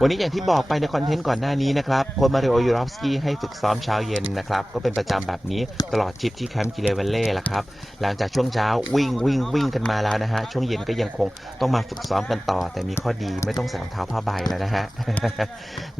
วันนี้อย่างที่บอกไปในคอนเทนต์ก่อนหน้านี้นะครับโค้ชมาริโอยูรอฟสกี้ให้ฝึกซ้อมเช้าเย็นนะครับ ก็เป็นประจำแบบนี้ตลอดทริปที่แคมป์กิเลเวลเล่ละครับ หลังจากช่วงเช้าวิ่งวิ่งวิ่งกันมาแล้วนะฮะ ช่วงเย็นก็ยังคงต้องมาฝึกซ้อมกันต่อ แต่มีข้อดีไม่ต้องใส่รองเท้าผ้าใบแล้วนะฮะ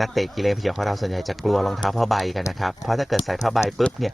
นักเตะกิเลนพยองของเราส่วนใหญ่จะกลัวรองเท้าผ้าใบกันนะครับ เพราะถ้าเกิดใส่ผ้าใบปุ๊บเนี่ย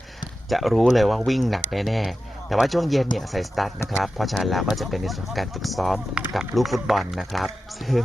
จะรู้เลยว่าวิ่งหนักแน่ๆ แต่ว่าช่วงเย็นเนี่ยใส่สตั๊ดนะครับ เพราะฉะนั้นแล้วก็จะเป็นในส่วนของการฝึกซ้อมกับลูกฟุตบอลนะครับ ซึ่ง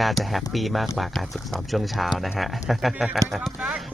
น่าจะแฮปปี้มากกว่าการฝึกซ้อมช่วงเช้านะฮะ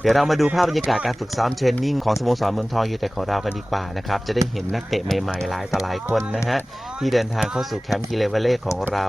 เดี๋ยวเรามาดูภาพบรรยากาศการฝึกซ้อมเทรนนิ่งของสโมสรเมืองทองยูไนเต็ดของเรากันดีกว่านะครับ จะได้เห็นนักเตะใหม่ๆ หลายต่อหลายคนนะฮะ ที่เดินทางเข้าสู่แคมป์กิเลเวเล่ของเรา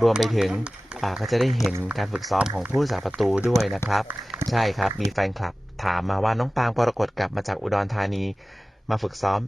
รวมไปถึงอ่าก็จะได้เห็นการฝึกซ้อมของผู้สาประตูด้วยนะครับ ใช่ครับมีแฟนคลับถามมาว่าน้องปางกรากฎกลับมาจากอุดรธานี มาฝึกซ้อม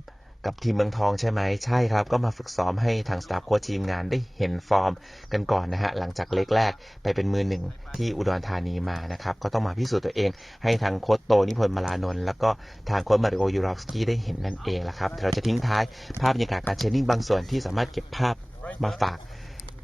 กับทีมเมืองทองใช่ไหมใช่ครับ ก็มาฝึกซ้อมให้ทางสตาฟโค้ชทีมงานได้เห็นฟอร์มกันก่อนนะฮะ หลังจากเล็กแรกไปเป็นมือหนึ่งที่อุดรธานีมานะครับ ก็ต้องมาพิสูจน์ตัวเอง ให้ทางโค้ชโตนิพนธ์มาลานนท์แล้วก็ทางโค้ชมาริโอยูรอฟสกี้ได้เห็นนั่นเองละครับเราจะทิ้งท้ายภาพบรรยากาศการเทรนนิ่งบางส่วนที่สามารถเก็บภาพมาฝาก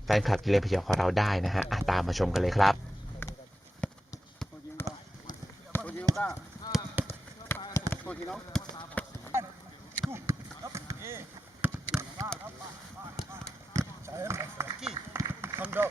แฟนคลับกิเลนพยองของเราได้นะฮะตามมาชมกันเลยครับ Only change the change the direction. không được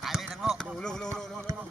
tại đây thắng hộ lưu lưu lưu lưu lưu lưu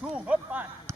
Two, up, five.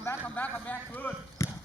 Come back, come back, come back, come back. Good.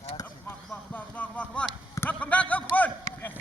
Up, come on, come on, come on, come on, come on, come on. Up, come back, up, good. Yes.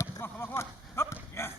Up, come on, come on, come on. Up. Yes.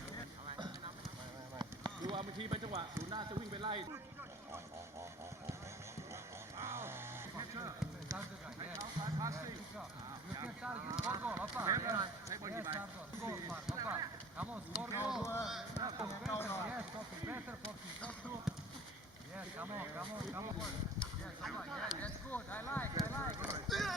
ดูเอาบางทีเป็นจังหวะศูนย์หน้าจะวิ่งไปไล่ย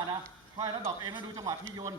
วเดี๋ยวได้จังหวะนะค่อยแล้วดรอปเองแล้วดูจังหวะที่โยน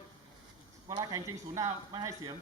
เวลาแข่งจริงศูนย์หน้าไม่ให้เสียง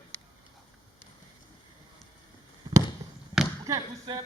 โอเคพุชเซฟ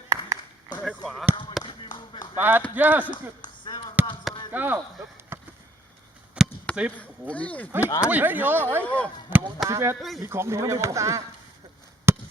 ไปขวาแปด yes เก้าสิบโอ้โหมีมีอุ้ยสิบเอ็ดมีของดีแล้วไม่บอก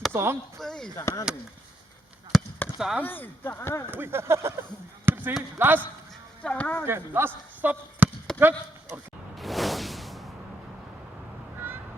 สิบสองสิบสามสิบสี่ last โอเค last stop ครับ